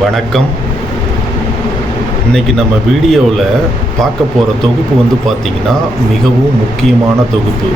வணக்கம். இன்னைக்கு நம்ம வீடியோவில் பார்க்க போகிற தொகுப்பு வந்து பார்த்திங்கன்னா மிகவும் முக்கியமான தொகுப்பு.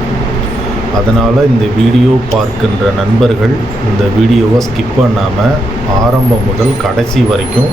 அதனால் இந்த வீடியோ பார்க்கின்ற நண்பர்கள் இந்த வீடியோவை ஸ்கிப் பண்ணாமல் ஆரம்பம் முதல் கடைசி வரைக்கும்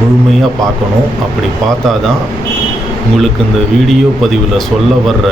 முழுமையாக பார்க்கணும். அப்படி பார்த்தா தான் உங்களுக்கு இந்த வீடியோ பதிவில் சொல்ல வர்ற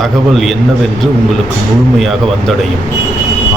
தகவல் என்னவென்று உங்களுக்கு முழுமையாக வந்தடையும்.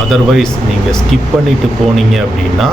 அதர்வைஸ் நீங்கள் ஸ்கிப் பண்ணிட்டு போனீங்க அப்படின்னா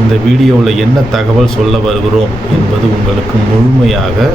இந்த வீடியோவில் என்ன தகவல் சொல்ல வருகிறோம் என்பது உங்களுக்கு முழுமையாக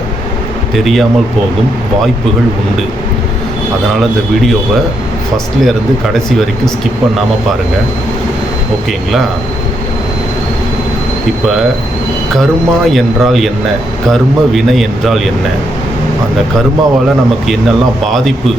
தெரியாமல் போகும் வாய்ப்புகள் உண்டு. அதனால் இந்த வீடியோவை ஃபஸ்ட்லேருந்து கடைசி வரைக்கும் ஸ்கிப் பண்ணாமல் பாருங்கள் ஓகேங்களா? இப்போ கர்மா என்றால் என்ன? கர்ம வினை என்றால் என்ன? அந்த கர்மாவால் நமக்கு என்னெல்லாம் பாதிப்பு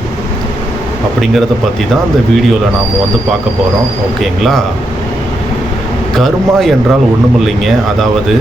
அப்படிங்கிறத பற்றி தான் அந்த வீடியோவில் நாம் வந்து பார்க்க போகிறோம் ஓகேங்களா? கர்மா என்றால் ஒன்றும் இல்லைங்க அதாவது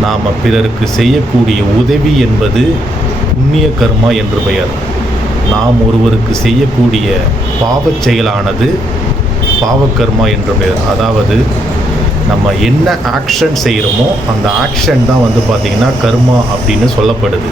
நாம் பிறருக்கு செய்யக்கூடிய உதவி என்பது புண்ணிய கர்மா என்று பெயர். நாம் ஒருவருக்கு செய்யக்கூடிய பாவச் செயலானது பாவக்கர்மா என்று பெயர். அதாவது நம்ம என்ன ஆக்ஷன் செய்கிறோமோ அந்த ஆக்ஷன் தான் வந்து பார்த்திங்கன்னா கர்மா அப்படின்னு சொல்லப்படுது.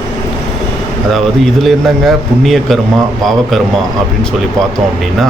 அதாவது இதில் என்னங்க? புண்ணிய கர்மா பாவக்கர்மா அப்படின்னு சொல்லி பார்த்தோம் அப்படின்னா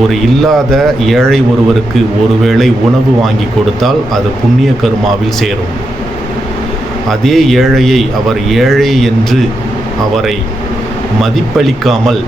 ஒரு இல்லாத ஏழை ஒருவருக்கு ஒருவேளை உணவு வாங்கி கொடுத்தால் அது புண்ணிய கர்மாவில் சேரும். அதே ஏழையை அவர் ஏழை என்று அவரை மதிப்பளிக்காமல்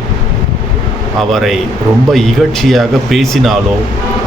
அவரை ரொம்ப இகழ்ச்சியாக பேசினாலோ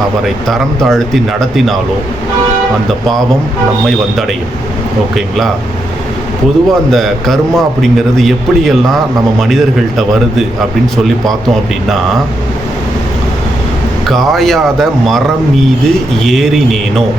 அவரை தரம் தாழ்த்தி நடத்தினாலோ அந்த பாவம் நம்மை வந்தடையும். ஓகேங்களா? பொதுவாக அந்த கர்மா அப்படிங்கிறது எப்படியெல்லாம் நம்ம மனிதர்கள்ட்ட வருது அப்படின்னு சொல்லி பார்த்தோம் அப்படின்னா காயாத மரம் மீது ஏறினேனோ?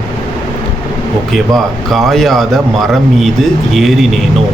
ஓகேவா காயாத மரம் மீது ஏறினேனோ?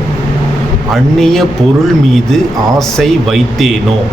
அந்நிய பொருள் மீது ஆசை வைத்தேனோ?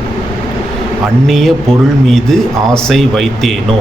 அந்நிய பொருள் மீது ஆசை வைத்தேனோ?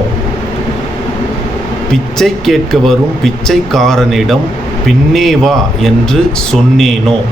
பிச்சை கேட்க வரும் பிச்சைக்காரனிடம் பின்னே வா என்று சொன்னேனோ?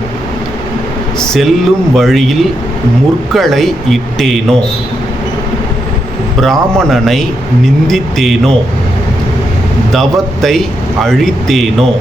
செல்லும் வழியில் முற்களை இட்டேனோ? பிராமணனை நிந்தித்தேனோ? தவத்தை அழித்தேனோ?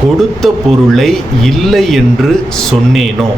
கொடுத்த பொருளை இல்லை என்று சொன்னேனோ?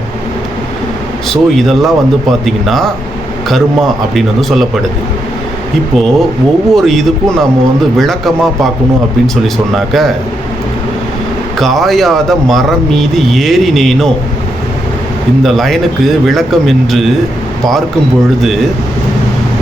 ஸோ இதெல்லாம் வந்து பார்த்திங்கன்னா கர்மா அப்படின்னு வந்து சொல்லப்படுது. இப்போது ஒவ்வொரு இதுக்கும் நம்ம வந்து விளக்கமாக பார்க்கணும் அப்படின்னு சொல்லி சொன்னாக்க காயாத மரம் மீது ஏறினேனோ? இந்த லைனுக்கு விளக்கம் என்று பார்க்கும் பொழுது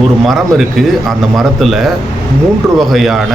ஒரு மரம் இருக்குது அந்த மரத்தில் மூன்று வகையான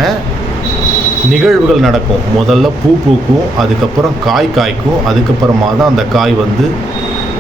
நிகழ்வுகள் நடக்கும். முதல்ல பூ பூக்கும் அதுக்கப்புறம் காய் காய்க்கும் அதுக்கப்புறமா தான் அந்த காய் வந்து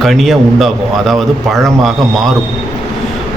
கனியாக உண்டாகும். அதாவது பழமாக மாறும்.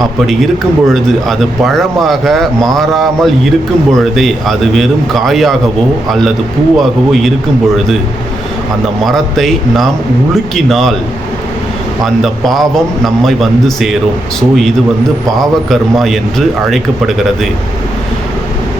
அப்படி இருக்கும் பொழுது அது பழமாக மாறாமல் இருக்கும் பொழுதே அது வெறும் காயாகவோ அல்லது பூவாகவோ இருக்கும் பொழுது அந்த மரத்தை நாம் உலுக்கினால் அந்த பாவம் நம்மை வந்து சேரும். ஸோ இது வந்து பாவ கர்மா என்று அழைக்கப்படுகிறது.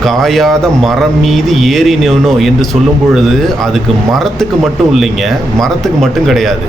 காயாத மரம் மீது ஏறினேனோ என்று சொல்லும் பொழுது அதுக்கு மரத்துக்கு மட்டும் இல்லைங்க மரத்துக்கு மட்டும் கிடையாது.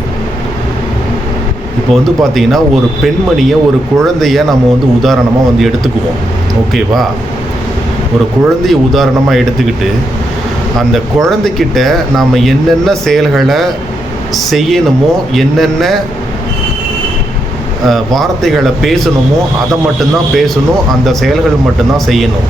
இப்போ வந்து பார்த்தீங்கன்னா ஒரு பெண்மணியை ஒரு குழந்தைய நம்ம வந்து உதாரணமாக வந்து எடுத்துக்குவோம். ஓகேவா ஒரு குழந்தைய உதாரணமாக எடுத்துக்கிட்டு அந்த குழந்தைக்கிட்ட நாம் என்னென்ன செயல்களை செய்யணுமோ என்னென்ன வார்த்தைகளை பேசணுமோ அதை மட்டும்தான் பேசணும் அந்த செயல்கள் மட்டும்தான் செய்யணும்.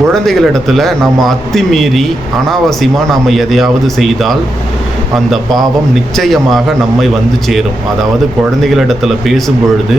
குழந்தைகளிடத்துல நம்ம அத்துமீறி அனாவசியமாக நாம் எதையாவது செய்தால் அந்த பாவம் நிச்சயமாக நம்மை வந்து சேரும். அதாவது குழந்தைகளிடத்துல பேசும் பொழுது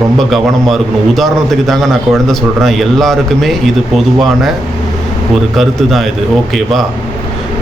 ரொம்ப கவனமாக இருக்கணும். உதாரணத்துக்கு தாங்க நான் குழந்தை சொல்கிறேன் எல்லாருக்குமே இது பொதுவான ஒரு கருத்து தான் இது. ஓகேவா?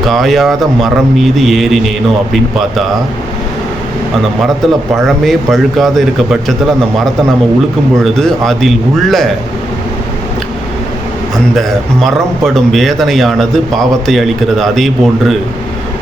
காயாத மரம் மீது ஏறினேனோ அப்படின்னு பார்த்தா அந்த மரத்தில் பழமே பழுக்காத இருக்க பட்சத்தில் அந்த மரத்தை நம்ம உழுக்கும் பொழுது அதில் உள்ள அந்த மரம் படும் வேதனையானது பாவத்தை அளிக்கிறது. அதே போன்று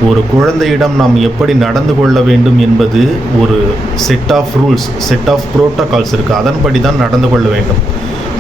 ஒரு குழந்தையிடம் நாம் எப்படி நடந்து கொள்ள வேண்டும் என்பது ஒரு set of rules set of protocols இருக்குது அதன்படி தான் நடந்து கொள்ள வேண்டும்.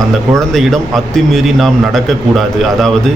அந்த குழந்தையிடம் அத்துமீறி நாம் நடக்கக்கூடாது. அதாவது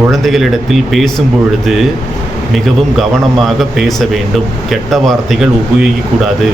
குழந்தைகளிடத்தில் பேசும் பொழுது மிகவும் கவனமாக பேச வேண்டும். கெட்ட வார்த்தைகள் உபயோகிக்கக்கூடாது.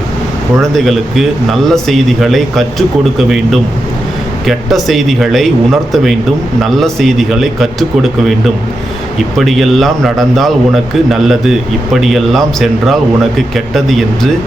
குழந்தைகளுக்கு நல்ல செய்திகளை கற்றுக் கொடுக்க வேண்டும். கெட்ட செய்திகளை உணர்த்த வேண்டும். நல்ல செய்திகளை கற்றுக் கொடுக்க வேண்டும். இப்படியெல்லாம் நடந்தால் உனக்கு நல்லது. இப்படியெல்லாம் சென்றால் உனக்கு கெட்டது என்று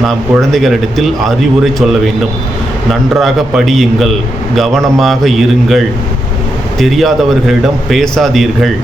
நாம் குழந்தைகளிடத்தில் அறிவுரை சொல்ல வேண்டும். நன்றாக படியுங்கள். கவனமாக இருங்கள். தெரியாதவர்களிடம் பேசாதீர்கள்.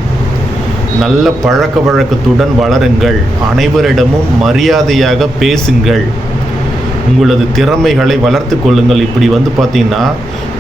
நல்ல பழக்க வழக்கத்துடன் வளருங்கள். அனைவரிடமும் மரியாதையாக பேசுங்கள். உங்களது திறமைகளை வளர்த்து கொள்ளுங்கள். இப்படி வந்து பார்த்திங்கன்னா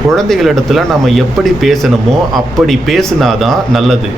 குழந்தைகளிடத்துல நம்ம எப்படி பேசணுமோ அப்படி பேசினாதான் நல்லது.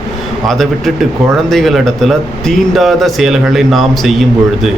அதை விட்டுட்டு குழந்தைகளிடத்துல தீண்டாத செயல்களை நாம் செய்யும் பொழுது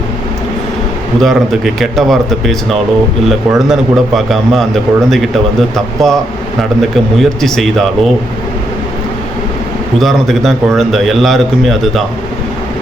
உதாரணத்துக்கு கெட்ட வார்த்தை பேசினாலோ இல்லை குழந்தைன்னு கூட பார்க்காம அந்த குழந்தைகிட்ட வந்து தப்பாக நடந்துக்க முயற்சி செய்தாலோ உதாரணத்துக்கு தான் குழந்தை. எல்லாருக்குமே அதுதான்.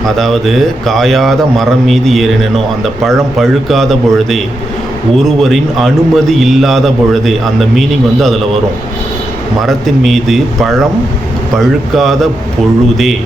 அதாவது காயாத மரம் மீது ஏறினனோ அந்த பழம் பழுக்காத பொழுதே ஒருவரின் அனுமதி இல்லாத பொழுதே அந்த மீனிங் வந்து அதில் வரும். மரத்தின் மீது பழம் பழுக்காத பொழுதே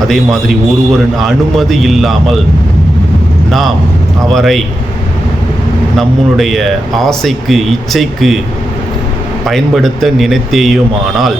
அதே மாதிரி ஒருவரின் அனுமதி இல்லாமல் நாம் அவரை நம்மளுடைய ஆசைக்கு இச்சைக்கு பயன்படுத்த நினைத்தேயுமானால்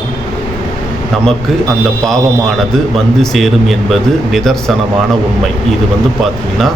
நமக்கு அந்த பாவமானது வந்து சேரும் என்பது நிதர்சனமான உண்மை. இது வந்து பார்த்திங்கன்னா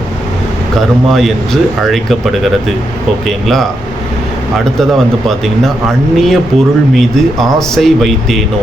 கர்மா என்று அழைக்கப்படுகிறது. ஓகேங்களா? அடுத்ததாக வந்து பார்த்திங்கன்னா அந்நிய பொருள் மீது ஆசை வைத்தேனோ?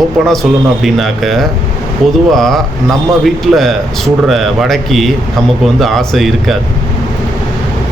ஓப்பனாக சொல்லணும் அப்படின்னாக்க பொதுவாக நம்ம வீட்டில் சுடுற வடைக்கு நமக்கு வந்து ஆசை இருக்காது.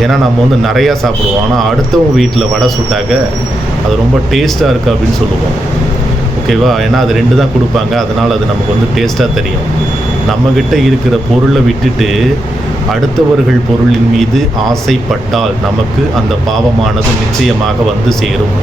ஏன்னா நம்ம வந்து நிறையா சாப்பிடுவோம். ஆனால் அடுத்தவங்க வீட்டில் வடை சுட்டாக்க அது ரொம்ப டேஸ்ட்டாக இருக்குது அப்படின்னு சொல்லுவோம். ஓகேவா ஏன்னா அது ரெண்டு தான் கொடுப்பாங்க. அதனால் அது நமக்கு வந்து டேஸ்ட்டாக தெரியும். நம்மக்கிட்ட இருக்கிற பொருளை விட்டுட்டு அடுத்தவர்கள் பொருளின் மீது ஆசைப்பட்டால் நமக்கு அந்த பாவமானது நிச்சயமாக வந்து சேரும்.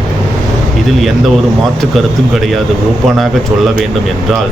இதில் எந்த ஒரு மாற்று கருத்தும் கிடையாது. ஓப்பனாக சொல்ல வேண்டும் என்றால்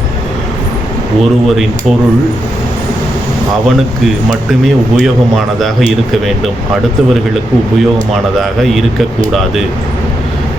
ஒருவரின் பொருள் அவனுக்கு மட்டுமே உபயோகமானதாக இருக்க வேண்டும். அடுத்தவர்களுக்கு உபயோகமானதாக இருக்கக்கூடாது.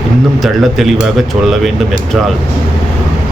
இன்னும் தள்ள தெளிவாக சொல்ல வேண்டும் என்றால்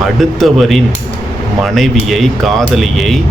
அடுத்தவரின் மனைவியை காதலியை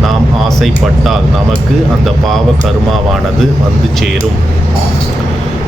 நாம் ஆசைப்பட்டால் நமக்கு அந்த பாவ கர்மாவானது வந்து சேரும்.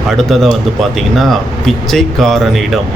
அடுத்ததாக வந்து பார்த்திங்கன்னா பிச்சைக்காரனிடம்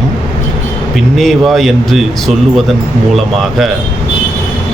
பின்னேவா என்று சொல்லுவதன் மூலமாக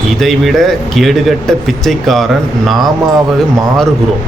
இதைவிட கேடுகட்ட பிச்சைக்காரன் நாமாவே மாறுகிறோம்.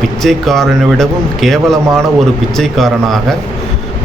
பிச்சைக்காரனை விடவும் கேவலமான ஒரு பிச்சைக்காரனாக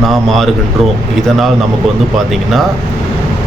நாம் மாறுகின்றோம். இதனால் நமக்கு வந்து பார்த்திங்கன்னா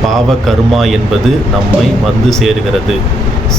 பாவ கர்மா என்பது நம்மை வந்து சேருகிறது.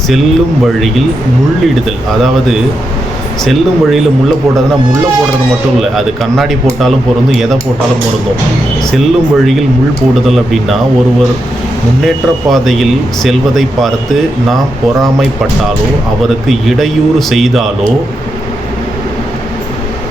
செல்லும் வழியில் முள்ளிடுதல். அதாவது செல்லும் வழியில் முள்ளை போடுறதுனா முள்ளை போடுறது மட்டும் இல்லை அது கண்ணாடி போட்டாலும் பொருந்தும் எதை போட்டாலும் பொருந்தும். செல்லும் வழியில் முள் போடுதல் அப்படின்னா ஒருவர் முன்னேற்ற பாதையில் செல்வதை பார்த்து நாம் பொறாமைப்பட்டாலோ அவருக்கு இடையூறு செய்தாலோ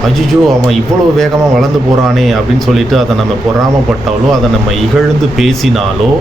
அஜிஜோ அவன் இவ்வளோ வேகமாக வளர்ந்து போகிறானே அப்படின்னு சொல்லிட்டு அதை நம்ம பொறாமப்பட்டாலோ அதை நம்ம இகழ்ந்து பேசினாலோ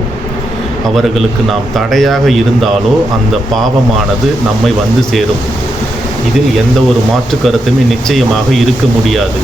அவர்களுக்கு நாம் தடையாக இருந்தாலோ அந்த பாவமானது நம்மை வந்து சேரும். இதில் எந்த ஒரு மாற்று கருத்துமே நிச்சயமாக இருக்க முடியாது.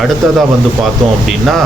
அடுத்ததாக வந்து பார்த்தோம் அப்படின்னா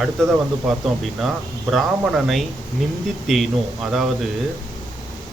அடுத்ததாக வந்து பார்த்தோம் அப்படின்னா பிராமணனை நிந்தித்தேனோ அதாவது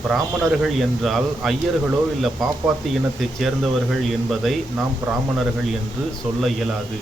பிராமணர்கள் என்றால் ஐயர்களோ இல்லை பாப்பாத்தி இனத்தைச் சேர்ந்தவர்கள் என்பதை நாம் பிராமணர்கள் என்று சொல்ல இயலாது.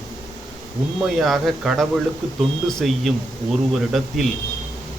உண்மையாக கடவுளுக்கு தொண்டு செய்யும் ஒருவரிடத்தில்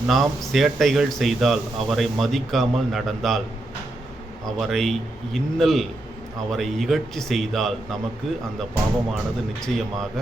நாம் சேட்டைகள் செய்தால் அவரை மதிக்காமல் நடந்தால் அவரை இன்னல் அவரை இகழ்ச்சி செய்தால் நமக்கு அந்த பாவமானது நிச்சயமாக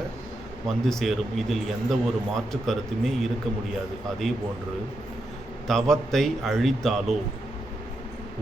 வந்து சேரும். இதில் எந்த ஒரு மாற்று கருத்துமே இருக்க முடியாது. அதே போன்று தவத்தை அழித்தாலோ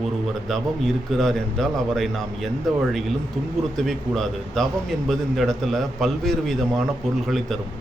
ஒருவர் தவம் இருக்கிறார் என்றால் அவரை நாம் எந்த வழியிலும் துன்புறுத்தவே கூடாது. தவம் என்பது இந்த இடத்துல பல்வேறு விதமான பொருள்களை தரும்.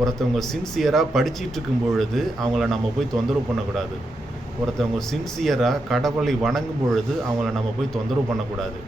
ஒருத்தவங்க சின்சியராக படிச்சிட்டு இருக்கும் பொழுது அவங்கள நம்ம போய் தொந்தரவு பண்ணக்கூடாது. ஒருத்தவங்க சின்சியராக கடவுளை வணங்கும் பொழுது அவங்கள நம்ம போய் தொந்தரவு பண்ணக்கூடாது.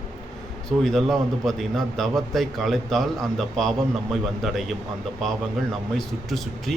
ஸோ இதெல்லாம் வந்து பார்த்திங்கன்னா தவத்தை கலைத்தால் அந்த பாவம் நம்மை வந்தடையும். அந்த பாவங்கள் நம்மை சுற்றி சுற்றி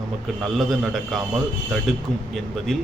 நமக்கு நல்லது நடக்காமல் தடுக்கும் என்பதில்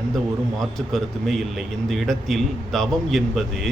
எந்த ஒரு மாற்று கருத்துமே இல்லை. இந்த இடத்தில் தவம் என்பது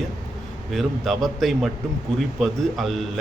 வெறும் தவத்தை மட்டும் குறிப்பது அல்ல.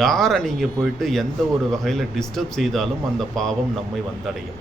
யாரை நீங்கள் போயிட்டு எந்த ஒரு வகையில் டிஸ்டர்ப் செய்தாலும் அந்த பாவம் நம்மை வந்தடையும்.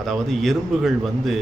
அதாவது எறும்புகள் வந்து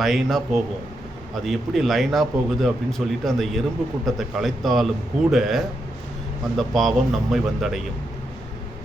லைனாக போகும். அது எப்படி லைனாக போகுது அப்படின்னு சொல்லிட்டு அந்த எறும்பு கூட்டத்தை கலைத்தாலும் கூட அந்த பாவம் நம்மை வந்தடையும்.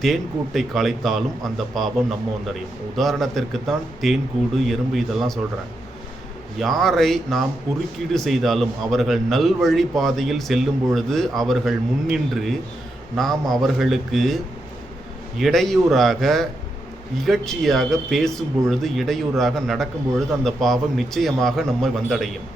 தேன் கூட்டை கலைத்தாலும் அந்த பாவம் நம்ம வந்தடையும். உதாரணத்திற்கு தான் தேன் கூடு எறும்பு இதெல்லாம் சொல்கிறேன் யாரை நாம் குறுக்கீடு செய்தாலும் அவர்கள் நல்வழி பாதையில் செல்லும் பொழுது அவர்கள் முன்னின்று நாம் அவர்களுக்கு இடையூறாக இகழ்ச்சியாக பேசும் பொழுது இடையூறாக நடக்கும் பொழுது அந்த பாவம் நிச்சயமாக நம்மை வந்தடையும்.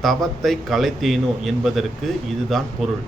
தவத்தை கலைத்தேனோ என்பதற்கு இதுதான் பொருள்.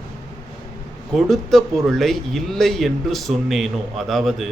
கொடுத்த பொருளை இல்லை என்று சொன்னேனோ அதாவது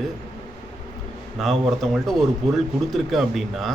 நான் ஒருத்தவங்கள்ட்ட ஒரு பொருள் கொடுத்துருக்கேன் அப்படின்னா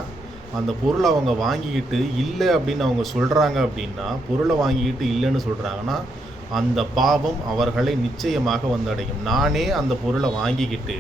அந்த பொருளை அவங்க வாங்கிக்கிட்டு இல்லை அப்படின்னு அவங்க சொல்கிறாங்க அப்படின்னா பொருளை வாங்கிக்கிட்டு இல்லைன்னு சொல்கிறாங்கன்னா அந்த பாவம் அவர்களை நிச்சயமாக வந்தடையும். நானே அந்த பொருளை வாங்கிக்கிட்டு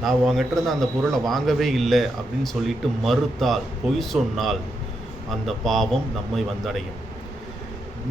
நான் உங்ககிட்ட இருந்து அந்த பொருளை வாங்கவே இல்லை அப்படின்னு சொல்லிட்டு மறுத்தால் பொய் சொன்னால் அந்த பாவம் நம்மை வந்தடையும்.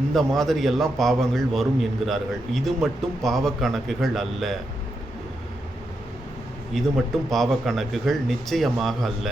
இந்த மாதிரி எல்லாம் பாவங்கள் வரும் என்கிறார்கள். இது மட்டும் பாவ கணக்குகள் அல்ல. இது மட்டும் பாவ கணக்குகள் நிச்சயமாக அல்ல.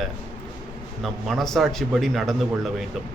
நம் மனசாட்சிப்படி நடந்து கொள்ள வேண்டும்.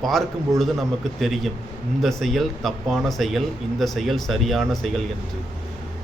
பார்க்கும் பொழுது நமக்கு தெரியும் இந்த செயல் தப்பான செயல் இந்த செயல் சரியான செயல் என்று.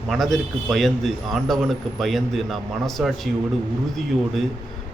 மனதிற்கு பயந்து ஆண்டவனுக்கு பயந்து நாம் மனசாட்சியோடு உறுதியோடு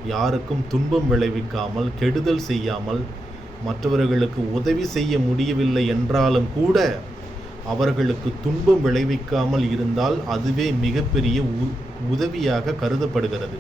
யாருக்கும் துன்பம் விளைவிக்காமல் கெடுதல் செய்யாமல் மற்றவர்களுக்கு உதவி செய்ய முடியவில்லை என்றாலும் கூட அவர்களுக்கு துன்பம் விளைவிக்காமல் இருந்தால் அதுவே மிகப்பெரிய உ- உதவியாக கருதப்படுகிறது.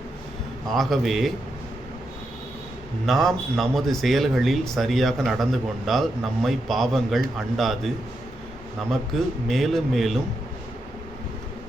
ஆகவே நாம் நமது செயல்களில் சரியாக நடந்து கொண்டால் நம்மை பாவங்கள் அண்டாது. நமக்கு மேலும் மேலும்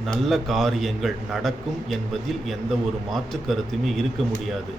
நல்ல காரியங்கள் நடக்கும் என்பதில் எந்த ஒரு மாற்று கருத்துமே இருக்க முடியாது.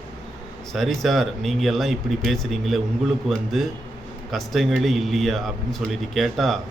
சரி சார் நீங்கள் எல்லாம் இப்படி பேசுகிறீங்களே உங்களுக்கு வந்து கஷ்டங்களே இல்லையா அப்படின்னு சொல்லிட்டு கேட்டால்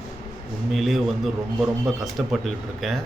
உண்மையிலேயே வந்து ரொம்ப ரொம்ப கஷ்டப்பட்டுக்கிட்டு இருக்கேன்.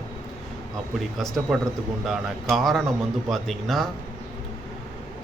அப்படி கஷ்டப்படுறதுக்கு உண்டான காரணம் வந்து பார்த்திங்கன்னா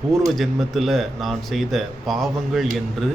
பூர்வ ஜென்மத்தில் நான் செய்த பாவங்கள் என்று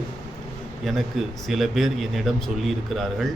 எனக்கு சில பேர் என்னிடம் சொல்லியிருக்கிறார்கள்.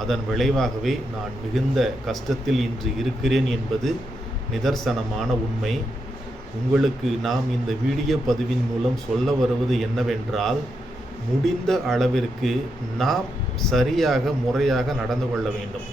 அதன் விளைவாகவே நான் மிகுந்த கஷ்டத்தில் இன்று இருக்கிறேன் என்பது நிதர்சனமான உண்மை. உங்களுக்கு நாம் இந்த வீடியோ பதிவின் மூலம் சொல்ல வருவது என்னவென்றால் முடிந்த அளவிற்கு நாம் சரியாக முறையாக நடந்து கொள்ள வேண்டும்.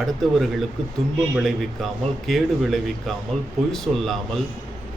அடுத்தவர்களுக்கு துன்பம் விளைவிக்காமல் கேடு விளைவிக்காமல் பொய் சொல்லாமல்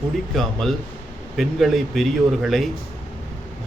குடிக்காமல் பெண்களை பெரியோர்களை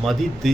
மதித்து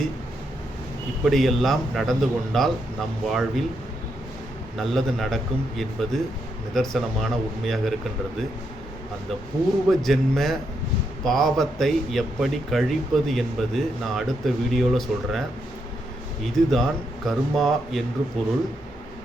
இப்படியெல்லாம் நடந்து கொண்டால் நம் வாழ்வில் நல்லது நடக்கும் என்பது நிதர்சனமான உண்மையாக இருக்கின்றது. அந்த பூர்வ ஜென்ம பாவத்தை எப்படி கழிப்பது என்பது நான் அடுத்த வீடியோவில் சொல்கிறேன் இதுதான் கர்மா என்று பொருள்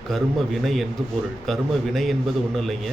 கர்ம வினை என்று பொருள். கர்ம வினை என்பது ஒன்றும் இல்லைங்க.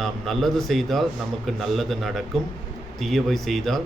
நாம் நல்லது செய்தால் நமக்கு நல்லது நடக்கும். தீயவை செய்தால்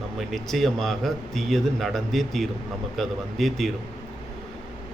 நம்மை நிச்சயமாக தீயது நடந்தே தீரும் நமக்கு அது வந்தே தீரும்.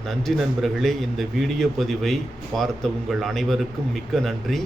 நன்றி நண்பர்களே இந்த வீடியோ பதிவை பார்த்த உங்கள் அனைவருக்கும் மிக்க நன்றி.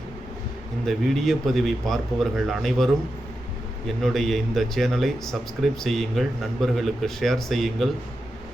இந்த வீடியோ பதிவை பார்ப்பவர்கள் அனைவரும் என்னுடைய இந்த சேனலை சப்ஸ்கிரைப் செய்யுங்கள் நண்பர்களுக்கு ஷேர் செய்யுங்கள்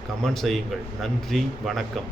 கமெண்ட் செய்யுங்கள். நன்றி வணக்கம்.